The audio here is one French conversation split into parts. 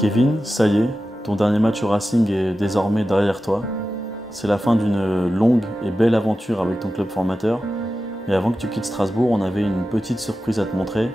Kevin, ça y est, ton dernier match au Racing est désormais derrière toi. C'est la fin d'une longue et belle aventure avec ton club formateur. Mais avant que tu quittes Strasbourg, on avait une petite surprise à te montrer.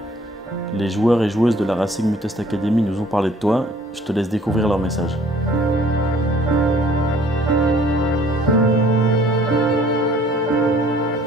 Les joueurs et joueuses de la Racing Mutest Academy nous ont parlé de toi. Je te laisse découvrir leur message.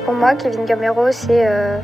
Pour moi, Kevin Gamero, c'est euh,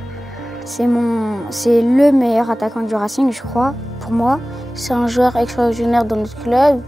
le meilleur attaquant du Racing, je crois. Pour moi, c'est un joueur extraordinaire dans notre club.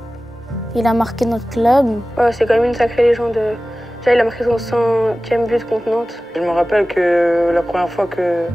Il a marqué notre club. ouais, c'est quand même une sacrée légende. Déjà, il a marqué son centième but contre Nantes. Je me rappelle que la première fois que,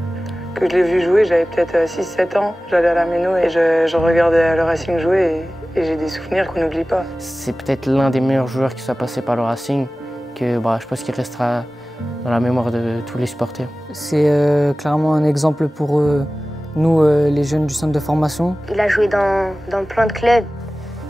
que je l'ai vu jouer, j'avais peut-être 6-7 ans. J'allais à la Méno et je, je regardais le Racing jouer et, et j'ai des souvenirs qu'on n'oublie pas. C'est peut-être l'un des meilleurs joueurs qui soit passé par le Racing, que bah, je pense qu'il restera dans la mémoire de tous les supporters. C'est euh, clairement un exemple pour euh, nous, euh, les jeunes du centre de formation. Il a joué dans, dans plein de clubs.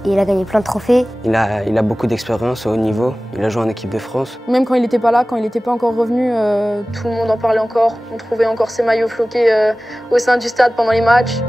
Et il a gagné plein de trophées. Il a, il a beaucoup d'expérience au haut niveau. Il a joué en équipe de France. Même quand il n'était pas là, quand il n'était pas encore revenu, euh, tout le monde en parlait encore. On trouvait encore ses maillots floqués euh, au sein du stade pendant les matchs.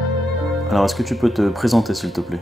Alors, est-ce que tu peux te présenter, s'il te plaît?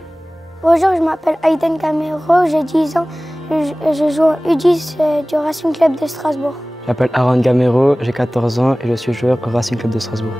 Bonjour, je m'appelle Aiden Camero, j'ai 10 ans. Je, je joue en U10 euh, du Racing Club de Strasbourg. Je m'appelle Aaron Gamero, j'ai 14 ans et je suis joueur au Racing Club de Strasbourg.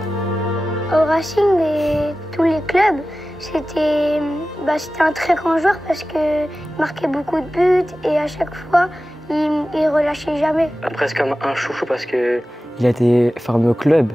Au Racing et tous les clubs, c'était bah, c'était un très grand joueur parce qu'il marquait beaucoup de buts et à chaque fois, il ne relâchait jamais. Presque comme un chouchou parce que il a été formé au club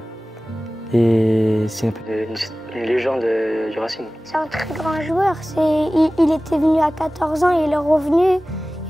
et c'est un peu une, une légende du Racing. C'est un très grand joueur. C'est- Il, il était venu à 14 ans et il est revenu.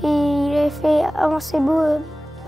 Et il a fait avancer beau euh,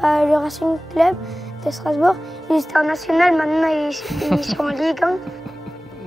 bah, le Racing Club de Strasbourg. Ils étaient en national, maintenant ils, ils sont en Ligue 1.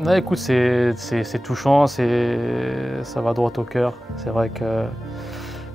Ouais, écoute, c'est touchant, ça va droit au cœur. C'est vrai que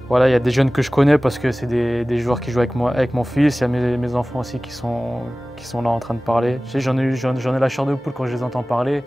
voilà, il y a des jeunes que je connais parce que c'est des, des joueurs qui jouent avec moi, avec mon fils. Il y a mes, mes enfants aussi qui sont, qui sont là en train de parler. J'en ai, ai la chair de poule quand je les entends parler.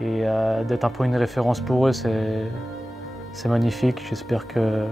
Et euh, d'être un peu une référence pour eux, c'est c'est magnifique. J'espère que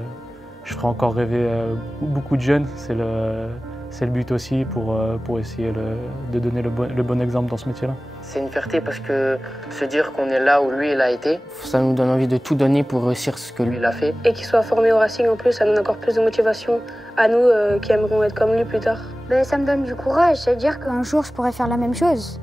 je ferai encore rêver euh, beaucoup de jeunes. C'est le, c'est le but aussi pour, euh, pour essayer le- de donner le bon, le bon exemple dans ce métier-là. C'est une fierté parce que se dire qu'on est là où lui il a été, ça nous donne envie de tout donner pour réussir ce que lui il a fait. Et qu'il soit formé au Racing en plus, ça donne encore plus de motivation à nous euh, qui aimerons être comme lui plus tard. Ben, ça me donne du courage, c'est-à-dire qu'un jour je pourrais faire la même chose.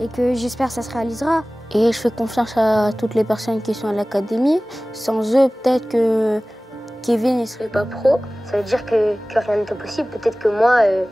Et que j'espère que ça se réalisera. Et je fais confiance à toutes les personnes qui sont à l'académie. Sans eux, peut-être que Kevin ne serait pas pro. Ça veut dire que, que rien n'est impossible. Peut-être que moi, euh,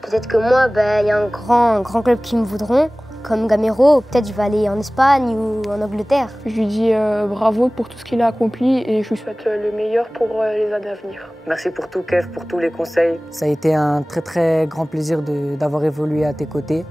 peut-être que moi, ben, il y a un grand, un grand club qui me voudront, comme Gamero. Peut-être je vais aller en Espagne ou en Angleterre. Je lui dis euh, bravo pour tout ce qu'il a accompli et je lui souhaite euh, le meilleur pour euh, les années à venir. Merci pour tout, Kev, pour tous les conseils. Ça a été un très très grand plaisir d'avoir évolué à tes côtés,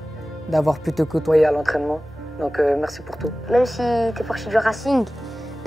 d'avoir pu te côtoyer à l'entraînement. Donc euh, merci pour tout. Même si tu es parti du Racing,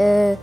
euh,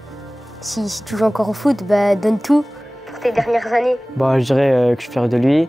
si, si tu joues encore au foot, ben, donne tout pour tes dernières années. Bah, je dirais euh, que je suis fier de lui,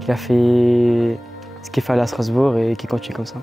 qu'il a fait ce qu'il fallait à Strasbourg et qu'il continue comme ça.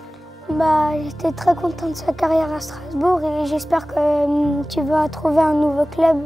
Bah, j'étais très contente de sa carrière à Strasbourg et j'espère que hum, tu vas trouver un nouveau club.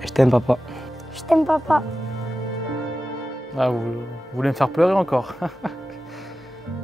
Je t'aime, papa. Je t'aime, papa. Ah, vous, vous voulez me faire pleurer encore?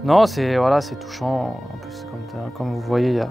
Non, c'est voilà, c'est touchant. En plus, comme, comme vous voyez, il y a,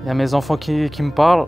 il y a mes enfants qui, qui me parlent.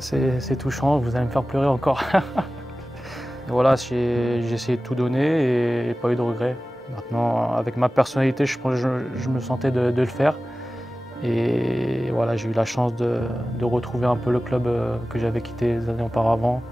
C'est touchant, vous allez me faire pleurer encore. Voilà, j'ai essayé de tout donner et, pas eu de regrets. Maintenant, avec ma personnalité, je, me sentais de, le faire. Et voilà, j'ai eu la chance de, retrouver un peu le club euh, que j'avais quitté les années auparavant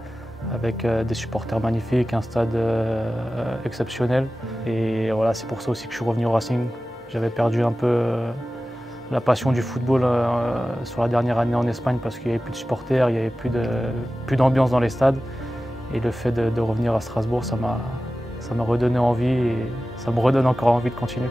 avec euh, des supporters magnifiques, un stade euh, exceptionnel. Et voilà, c'est pour ça aussi que je suis revenu au Racing. J'avais perdu un peu la passion du football euh, sur la dernière année en Espagne parce qu'il n'y avait plus de supporters, il n'y avait plus plus d'ambiance dans les stades. Et le fait de, revenir à Strasbourg, ça m'a redonné envie et ça me redonne encore envie de continuer.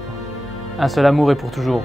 Un seul amour et pour toujours.